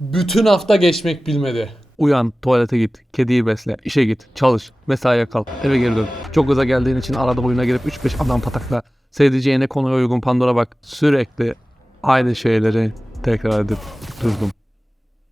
Bütün hafta geçmek bilmedi. Uyan, tuvalete git, kediyi besle, işe git, çalış, mesaiye kal, eve geri dön. Çok gaza geldiğin için arada oyuna girip 3-5 adam patakla. Sevdiceğine konuya uygun Pandora bak. Sürekli aynı şeyleri tekrar edip durdum.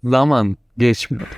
Zaman geçmiyor.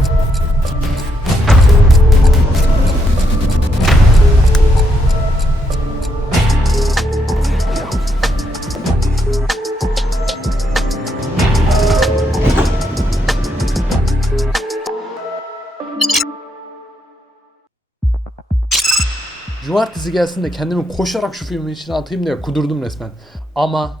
Cumartesi gelsin de kendimi koşarak şu filmin içine atayım diye kudurdum resmen. Ama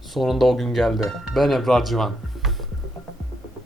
sonunda o gün geldi. Ben Ebrar Civan.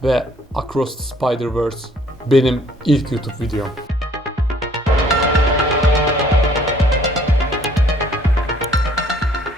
Ve Across the Spider-Verse benim ilk YouTube videom.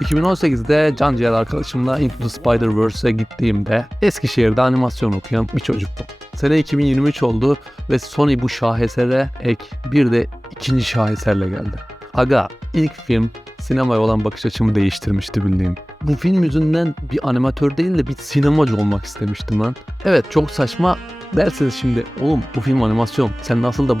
...2018'de Can Ciğer arkadaşımla Into the Spider-Verse'e gittiğimde... ...Eskişehir'de animasyon okuyan bir çocuktum. Sene 2023 oldu ve Sony bu şahesere ek bir de ikinci şaheserle geldi. Aga ilk film sinemaya olan bakış açımı değiştirmişti bildiğim. Bu film yüzünden bir animatör değil de bir sinemacı olmak istemiştim ben. Evet çok saçma derseniz şimdi oğlum bu film animasyon sen nasıl da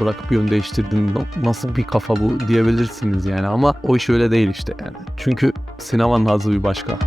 bırakıp yön değiştirdin Na- nasıl bir kafa bu diyebilirsiniz yani ama o iş öyle değil işte yani. Çünkü sinemanın hazzı bir başka.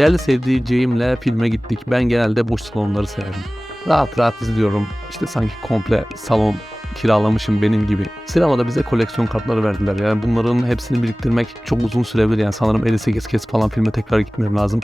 Değerli sevdiceğimle filme gittik. Ben genelde boş salonları severim. Rahat rahat izliyorum. İşte sanki komple salon kiralamışım benim gibi. Sinemada bize koleksiyon kartları verdiler. Yani bunların hepsini biriktirmek çok uzun sürebilir. Yani sanırım 58 kez falan filme tekrar gitmem lazım.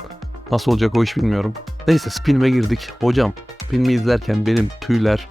Nasıl olacak o iş bilmiyorum. Neyse filme girdik. Hocam filmi izlerken benim tüyler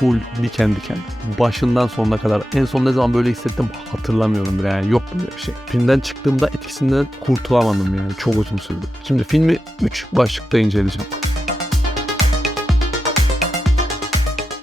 full diken diken. Başından sonuna kadar. En son ne zaman böyle hissettim hatırlamıyorum bile yani yok böyle bir şey. Filmden çıktığımda etkisinden kurtulamadım yani çok uzun sürdü. Şimdi filmi 3 başlıkta inceleyeceğim.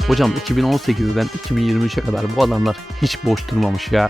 Hocam 2018'den 2023'e kadar bu adamlar hiç boş durmamış ya.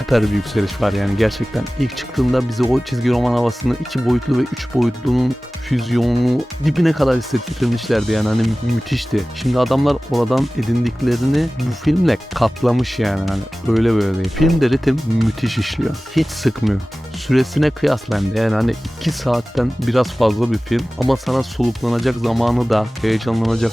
Süper bir yükseliş var yani gerçekten. İlk çıktığında bize o çizgi roman havasını iki boyutlu ve üç boyutlunun füzyonunu dibine kadar hissettirmişlerdi yani hani mü- müthişti. Şimdi adamlar oradan edindiklerini bu filmle katlamış yani hani öyle böyle değil. Filmde ritim müthiş işliyor. Hiç sıkmıyor. Süresine kıyasla yani hani 2 saatten biraz fazla bir film ama sana soluklanacak zamanı da, heyecanlanacak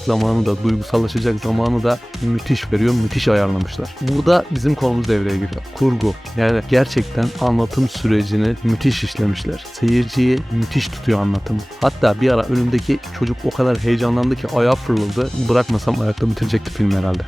zamanı da, duygusallaşacak zamanı da müthiş veriyor, müthiş ayarlamışlar. Burada bizim konumuz devreye giriyor. Kurgu. Yani gerçekten anlatım sürecini müthiş işlemişler. Seyirciyi müthiş tutuyor anlatım. Hatta bir ara önümdeki çocuk o kadar heyecanlandı ki ayağı fırladı. Bırakmasam ayakta bitirecekti film herhalde.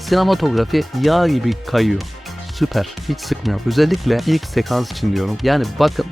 Sinematografi yağ gibi kayıyor. Süper. Hiç sıkmıyor. Özellikle ilk sekans için diyorum. Yani bakın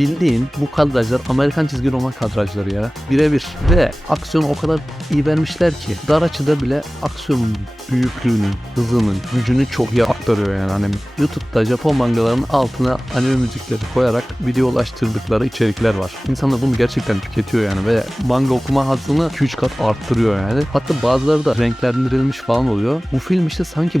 bildiğin bu kadrajlar Amerikan çizgi roman kadrajları ya. Birebir. Ve aksiyonu o kadar iyi vermişler ki dar açıda bile aksiyonun büyüklüğünü, hızını, gücünü çok iyi aktarıyor yani anime. YouTube'da Japon mangalarının altına anime müzikleri koyarak videolaştırdıkları içerikler var. İnsanlar bunu gerçekten tüketiyor yani ve manga okuma hazzını 2-3 kat arttırıyor yani. Hatta bazıları da renklendirilmiş falan oluyor. Bu film işte sanki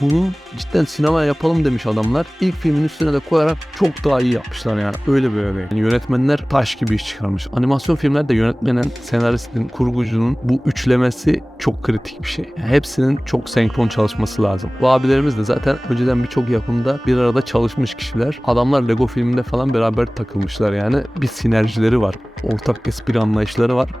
bunu cidden sinemaya yapalım demiş adamlar. İlk filmin üstüne de koyarak çok daha iyi yapmışlar yani. Öyle böyle değil. Yani yönetmenler taş gibi iş çıkarmış. Animasyon filmlerde yönetmenin, senaristin, kurgucunun bu üçlemesi çok kritik bir şey. Yani hepsinin çok senkron çalışması lazım. Bu abilerimiz de zaten önceden birçok yapımda bir arada çalışmış kişiler. Adamlar Lego filminde falan beraber takılmışlar yani. Bir sinerjileri var. Ortak espri anlayışları var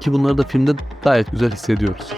ki bunları da filmde gayet güzel hissediyoruz.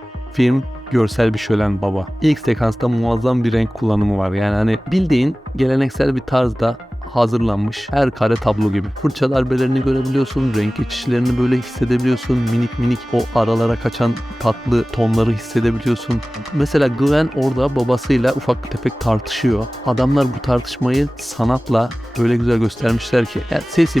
Film görsel bir şölen baba. İlk sekansta muazzam bir renk kullanımı var. Yani hani bildiğin geleneksel bir tarzda hazırlanmış her kare tablo gibi. Fırça darbelerini görebiliyorsun, renk geçişlerini böyle hissedebiliyorsun. Minik minik o aralara kaçan tatlı tonları hissedebiliyorsun. Mesela Gwen orada babasıyla ufak tefek tartışıyor. Adamlar bu tartışmayı sanatla öyle güzel göstermişler ki. Yani sesi,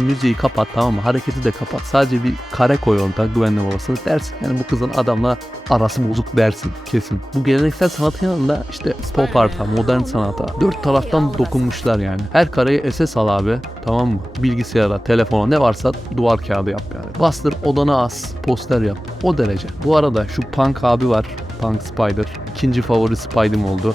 müziği kapat tamam mı? Hareketi de kapat. Sadece bir kare koy orada Gwen'le babasını dersin. Yani bu kızın adamla arası bozuk dersin kesin. Bu geleneksel sanatın yanında işte pop art'a, modern sanata dört taraftan dokunmuşlar yani. Her kareyi SS al abi tamam mı? Bilgisayara, telefona ne varsa duvar kağıdı yap yani. Bastır odana as, poster yap. O derece. Bu arada şu Punk abi var. Punk Spider. İkinci favori Spidey'm oldu.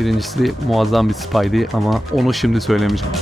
Birincisi muazzam bir Spidey ama onu şimdi söylemeyeceğim.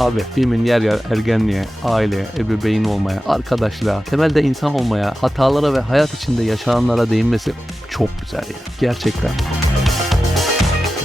Abi filmin yer yer ergenliğe, aileye, ebeveyn olmaya, arkadaşlığa, temelde insan olmaya, hatalara ve hayat içinde yaşananlara değinmesi çok güzel ya. Gerçekten.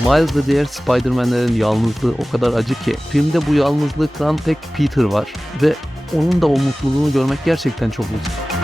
Miles ve diğer Spider-Man'lerin yalnızlığı o kadar acı ki filmde bu yalnızlıktan tek Peter var ve onun da o mutluluğunu görmek gerçekten çok güzel.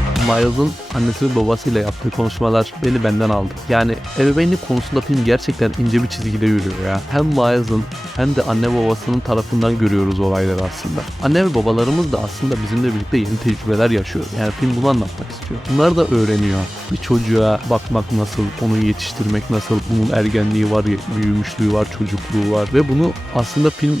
Miles'ın annesi ve babasıyla yaptığı konuşmalar beni benden aldı. Yani ebeveynlik konusunda film gerçekten ince bir çizgide yürüyor ya. Hem Miles'ın hem de anne babasının tarafından görüyoruz olayları aslında. Anne ve babalarımız da aslında bizimle birlikte yeni tecrübeler yaşıyor. Yani film bunu anlatmak istiyor. Bunlar da öğreniyor. Bir çocuğa bakmak nasıl, onu yetiştirmek nasıl, bunun ergenliği var, büyümüşlüğü var, çocukluğu var ve bunu aslında film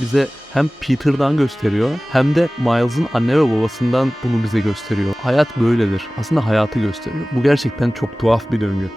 bize hem Peter'dan gösteriyor hem de Miles'ın anne ve babasından bunu bize gösteriyor. Hayat böyledir. Aslında hayatı gösteriyor. Bu gerçekten çok tuhaf bir döngü.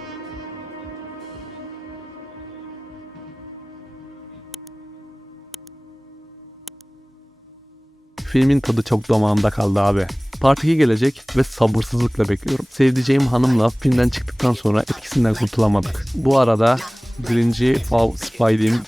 Filmin tadı çok damağımda kaldı abi. Part 2 gelecek ve sabırsızlıkla bekliyorum. Sevdiceğim hanımla filmden çıktıktan sonra etkisinden kurtulamadık. Bu arada birinci Fav Spidey'im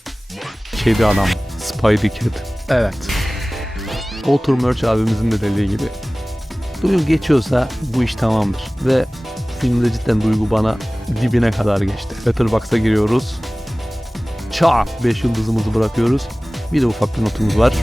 kedi adam. Spidey Kid. Evet. Walter Murch abimizin de dediği gibi. Duygu geçiyorsa bu iş tamamdır. Ve filmde cidden duygu bana dibine kadar geçti. Letterboxd'a giriyoruz. Çak 5 yıldızımızı bırakıyoruz. Bir de ufak bir notumuz var.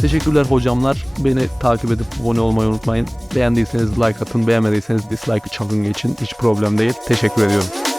Teşekkürler hocamlar. Beni takip edip abone olmayı unutmayın. Beğendiyseniz like atın, beğenmediyseniz dislike çakın geçin. Hiç problem değil. Teşekkür ediyorum.